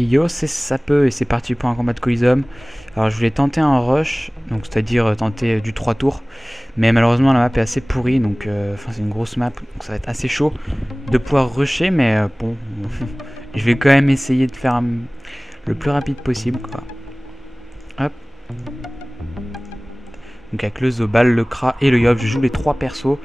Yo, c'est ça peut, et c'est parti pour un combat de Colisum. Alors je voulais tenter un rush, donc c'est-à-dire euh, tenter euh, du 3 tours. Mais malheureusement la map est assez pourrie, donc euh, c'est une grosse map, donc ça va être assez chaud de pouvoir rusher, mais bon, je vais quand même essayer de faire le plus rapide possible. Hop. Donc avec le Zobal, le Kra et le Yob, je joue les trois persos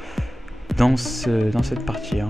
dans, ce, dans cette partie. Hein.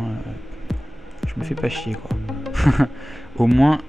Je me fais pas chier quoi. Au moins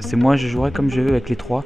c'est moi, je jouerai comme je veux avec les trois.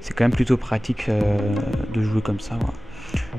C'est quand même plutôt pratique euh, de jouer comme ça.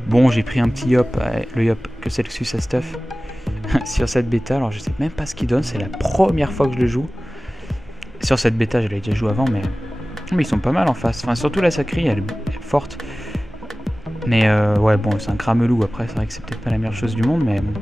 Bon, j'ai pris un petit yop, euh, le yop que Celsius a stuff sur cette bêta. Alors je sais même pas ce qu'il donne, c'est la première fois que je le joue. Sur cette bêta, je l'ai déjà joué avant, mais... ils sont pas mal en face. Enfin, surtout la Sacrée, elle est forte. Mais euh, ouais, bon, c'est un cramelou après, c'est vrai que c'est peut-être pas la meilleure chose du monde, mais bon.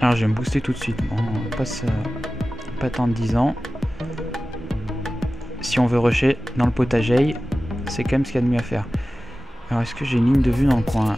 Alors je vais me booster tout de suite. Bon, on passe de 10 ans. Si on veut rusher dans le potager, c'est quand même ce qu'il y a de mieux à faire. Alors est-ce que j'ai une ligne de vue dans le coin?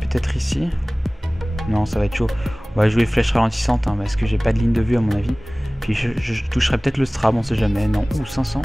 Peut-être ici? Non, ça va être chaud. On va jouer flèche ralentissante hein, parce que j'ai pas de ligne de vue à mon avis. Puis je, toucherai peut-être le strab, on sait jamais. Non, ou 500.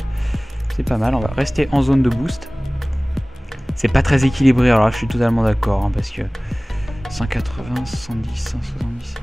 C'est pas mal, on va rester en zone de boost. C'est pas très équilibré, alors là je suis totalement d'accord, hein, parce que 180, 110, 170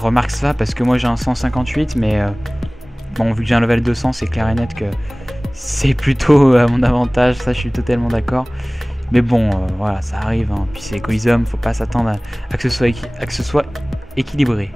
remarque ça parce que moi j'ai un 158, mais euh, bon, vu que j'ai un level 200, c'est clair et net que c'est plutôt à mon avantage. Ça, je suis totalement d'accord. Mais bon, euh, voilà, ça arrive. Hein. Puis c'est Colisum, faut pas s'attendre à, que ce soit à que ce soit équilibré.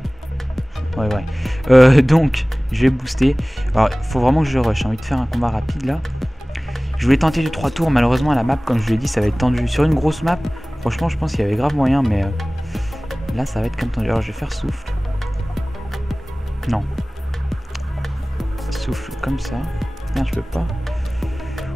Ouais, ouais. Euh, donc, je vais booster. Alors, faut vraiment que je rush. J'ai envie de faire un combat rapide là. Je voulais tenter du 3 tours. Malheureusement, à la map, comme je vous l'ai dit, ça va être tendu. Sur une grosse map, franchement, je pense qu'il y avait grave moyen, mais là, ça va être comme tendu. Alors, je vais faire souffle. Non. Souffle comme ça. Non, je peux pas.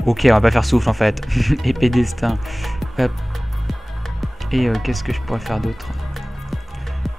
Ok, on va pas faire souffle en fait. Épée destin. Et euh, qu'est-ce que je pourrais faire d'autre?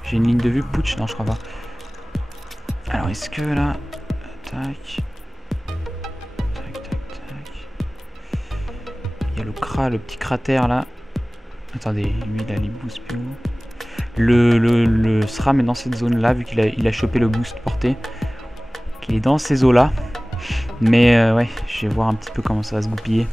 J'ai une ligne de vue. Putsch Non, je crois pas. Alors, est-ce que là... Tac. Tac, tac, tac. Il y a le le petit cratère là. Attendez, lui il a les boosts plus haut. Le, SRAM est dans cette zone là, vu qu'il a, chopé le boost porté. Qu'il est dans ces eaux là. Mais euh, ouais, je vais voir un petit peu comment ça va se goupiller.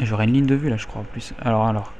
J'aurai une ligne de vue là, je crois, en plus. Alors, alors,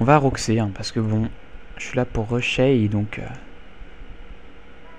on va roxer, hein, parce que bon, je suis là pour rusher, donc...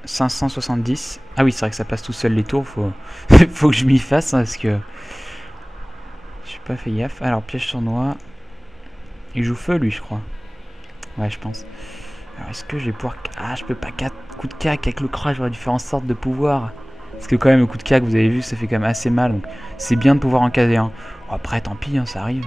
570. Euh, ah oui, c'est vrai que ça passe tout seul les tours, faut, faut que je m'y fasse, hein, parce que... Je suis pas fait gaffe. Alors, piège sur noix. Il joue feu, lui, je crois. Ouais, je pense. Alors, est-ce que je vais pouvoir... Ah, je peux pas 4 coups de cac avec le croix, j'aurais dû faire en sorte de pouvoir... Parce que quand même, le coup de cac, vous avez vu, ça fait quand même assez mal. Donc, c'est bien de pouvoir en caser un. après, tant pis, hein, ça arrive.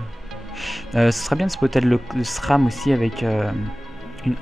Euh, ce serait bien de spotter le, le SRAM aussi avec euh,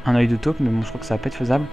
un œil de taupe, mais bon, je crois que ça va pas être faisable.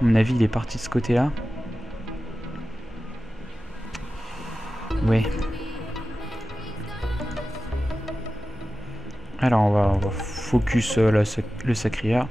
À mon avis, il est parti de ce côté-là. Ouais. Alors on va, focus euh, le sacrière.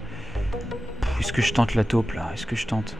Est-ce que je tente la taupe là? Est-ce que je tente?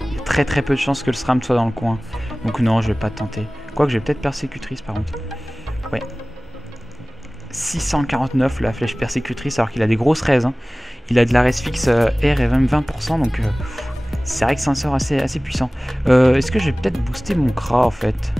Il y a très très peu de chances que le SRAM soit dans le coin. Donc non, je vais pas tenter. Quoique j'ai peut-être persécutrice par contre. Ouais. 649 la flèche persécutrice alors qu'il a des grosses raises. Hein. Il a de la res fixe euh, R et même 20% donc euh, c'est vrai que c'est un sort assez, assez puissant. Est-ce que je vais peut-être booster mon Kra en fait?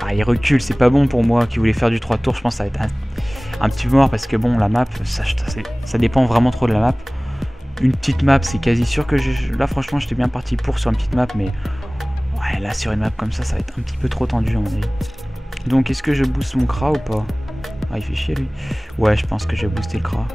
Ah il recule, c'est pas bon pour moi qui voulait faire du 3 tours, je pense que ça va être un un petit peu mort parce que bon la map ça, ça dépend vraiment trop de la map. Une petite map c'est quasi sûr que je, là franchement j'étais bien parti pour sur une petite map mais ouais là sur une map comme ça ça va être un petit peu trop tendu à mon donc est-ce que je booste mon cra ou pas? Ah il fait chier lui. Ouais je pense que je vais booster le cra.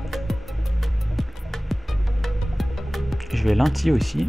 Je vais linti aussi.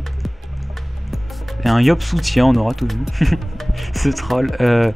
Et un yop soutien on aura tout vu. Ce troll euh,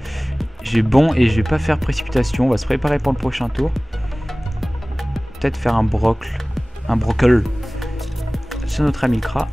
j'ai bon et je vais pas faire précipitation. On va se préparer pour le prochain tour. Peut-être faire un brocle. Un brocle. C'est notre ami Kra.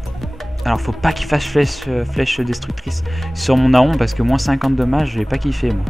Alors faut pas qu'il fasse flèche, euh, destructrice sur mon Aon parce que moins 50 dommages, je vais pas kiffer moi.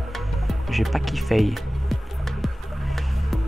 J'ai pas kiffé.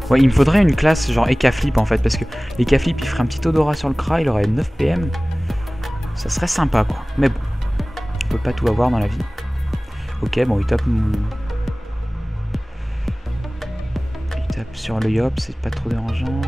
Ouais, il me faudrait une classe genre Eka Flip en fait parce que Eka Flip il ferait un petit odorat sur le Kra, il aurait 9 PM. Ça serait sympa quoi. Mais bon, on peut pas tout avoir dans la vie. Ok, bon, il tape mon, sur le yop, c'est pas trop dérangeant.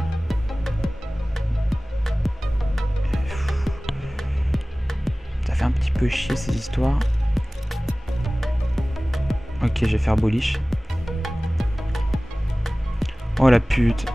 Ça fait un petit peu chier ces histoires. Ok, je vais faire Bolish. Oh la pute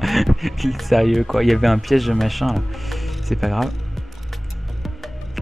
Sérieux quoi, il y avait un piège de machin là. C'est pas grave.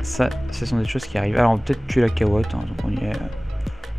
Ça, ce sont des choses qui arrivent. Alors peut-être tuer la carotte, hein, donc on y est... Euh.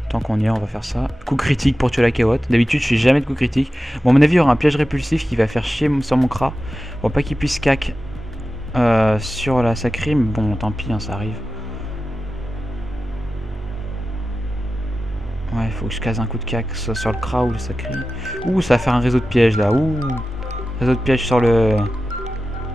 Tant qu'on y est, on va faire ça. Coup critique pour tuer la carotte. D'habitude, je fais jamais de coup critique. Bon, à mon avis, il y aura un piège répulsif qui va faire chier sur mon cra. Pour pas qu'il puisse cac euh, sur la sacrée, mais bon, tant pis, hein, ça arrive. Ouais, il faut que je case un coup de cac, sur le cra ou le sacré. Ouh, ça va faire un réseau de pièges là. Ouh, réseau de pièges sur le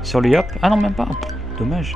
sur le yop. Ah non, même pas. Dommage.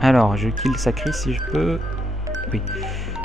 Alors, je kill sacré si je peux. Oui,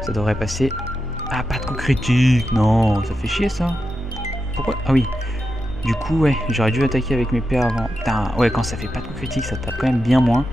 ça devrait passer. Ah, pas de coup critique. Non, ça fait chier ça. Pourquoi? Ah oui. Du coup, ouais, j'aurais dû attaquer avec mes PA avant. Putain, ouais, quand ça fait pas de coup critique, ça tape quand même bien moins.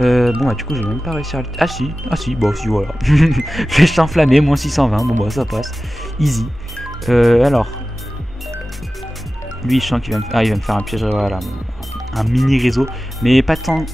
Euh, bon, bah, du coup, j'ai même pas réussi à. Ah si, ah si, bon, si, voilà. Flèche enflammée, moins 620, bon, bah, ça passe. Easy. Euh, alors. Lui, je sens qu'il va me... Ah, il va me faire un piège, voilà. Un mini réseau. Mais pas tant...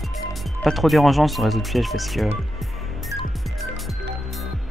Pas trop dérangeant, ce réseau de piège, parce que...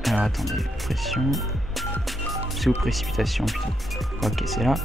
Alors, attendez, C'est où précipitation, putain. Ok, c'est là.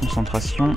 Concentration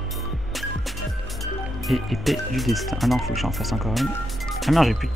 et épée du destin. Ah non, faut que j'en fasse encore une. Ah merde, j'ai plus.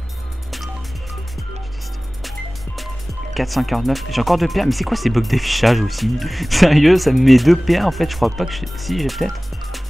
449. J'ai encore 2 PA. Mais c'est quoi ces bugs d'affichage aussi? Sérieux, ça me met 2 PA en fait. Je crois pas que Si, j'ai peut-être.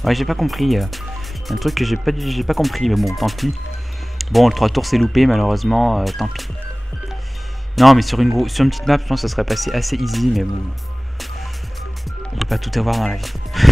Ouais, j'ai pas compris. Euh, un truc que j'ai pas, j'ai pas compris. Mais bon, tant pis. Bon, le 3 tours c'est loupé, malheureusement. Euh, tant pis. Non, mais sur une, sur une petite map, je pense que ça serait passé assez easy. Mais bon. On peut pas tout avoir dans la vie.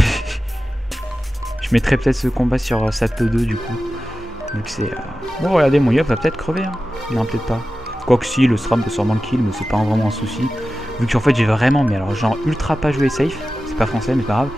Je mettrai peut-être ce combat sur euh, SAP 2 du coup. Donc c'est... Euh, bon regardez, mon Yop va peut-être crever. Hein. Non, peut-être pas. Quoique si, le SRAM peut sûrement le kill, mais c'est pas vraiment un souci. Vu qu'en fait j'ai vraiment, mais alors genre ultra pas joué safe. C'est pas français, mais pas grave.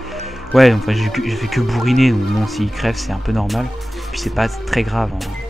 Ouais, enfin j'ai fait que bourriner, donc bon, s'il crève c'est un peu normal. Puis c'est pas très grave. Hein.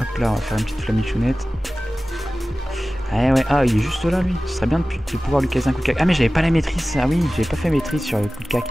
Hop là, on va faire une petite flamichonnette. Ah ouais, ah il est juste là lui. Ce serait bien de, pouvoir lui caser un coup de cac. Ah mais j'avais pas la maîtrise. Ah oui, j'avais pas fait maîtrise sur le coup de cac.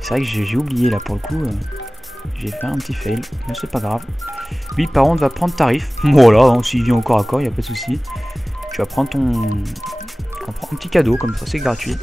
C'est vrai que j'ai oublié là pour le coup. Euh, j'ai fait un petit fail, mais c'est pas grave. Lui par contre va prendre tarif. Voilà, hein, s'il vient encore à corps, il a pas de souci. Tu vas prendre ton... un petit cadeau comme ça, c'est gratuit.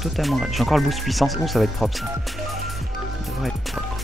Totalement gratuit. J'ai encore le boost puissance. Oh ça va être propre ça. Ça devrait être propre.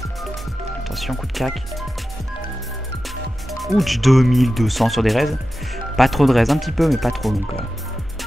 Attention, coup de cac. Ouch, 2200 sur des raises. Pas trop de res, un petit peu, mais pas trop, donc euh,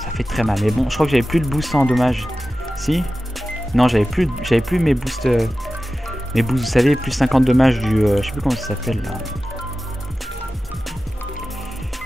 ça fait très mal. Mais bon, je crois que j'avais plus de boost en dommage. Si? Non, j'avais plus, j'avais plus mes boosts, euh, mes boosts, vous savez, plus 50 dommages du, euh, je sais plus comment ça s'appelle là.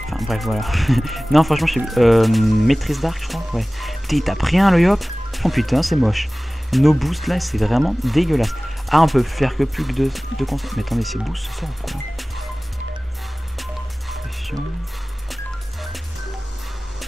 Enfin bref, voilà. non, franchement, je sais maîtrise d'arc, je crois. Ouais. Putain, t'as pris un le yop Oh putain, c'est moche. Nos boosts là, c'est vraiment dégueulasse. Ah, on peut faire que plus que deux, deux Mais attendez, c'est boost ça ou quoi?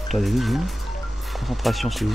Pression. Concentration, c'est où?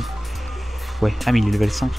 Ouais, ah mais il est level 5,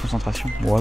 concentration. Ouais,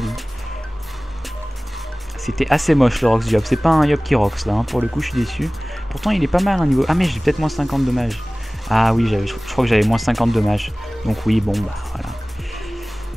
C'était assez moche le Rox Job. C'est pas un Yob qui rocks là, hein. pour le coup, je suis déçu. Pourtant, il est pas mal un niveau. Ah, mais j'ai peut-être moins 50 dommages. Ah oui, je crois que j'avais moins 50 dommages. Donc oui, bon, bah voilà.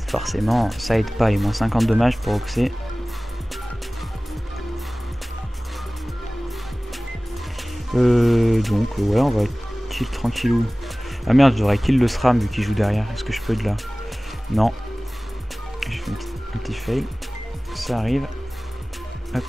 Forcément, ça aide pas. Et moins 50 dommages pour roxer. Euh, donc ouais, on va kill tranquillou. Ah merde, j'aurais kill le SRAM vu qu'il joue derrière. Est-ce que je peux de là? Non. J'ai fait un petit fail. Ça arrive. Hop.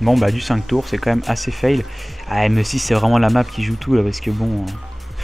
Bon bah du 5 tours, c'est quand même assez fail. Ah M6 c'est vraiment la map qui joue tout là parce que bon...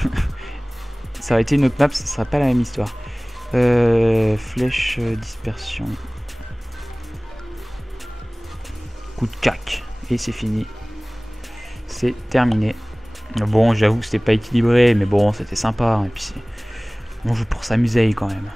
Hein. ça aurait été une autre map, ce serait pas la même histoire. Euh, flèche euh, dispersion. Coup de cac. Et c'est fini. C'est terminé. Bon, j'avoue que c'était pas équilibré, mais bon, c'était sympa. Et puis, on joue pour s'amuser quand même.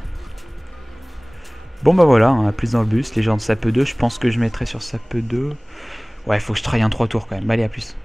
Bon, bah voilà, hein, plus dans le bus. Les gens de SAP 2, je pense que je mettrai sur SAP 2. Ouais, faut que je travaille un 3 tours quand même. Allez, à plus.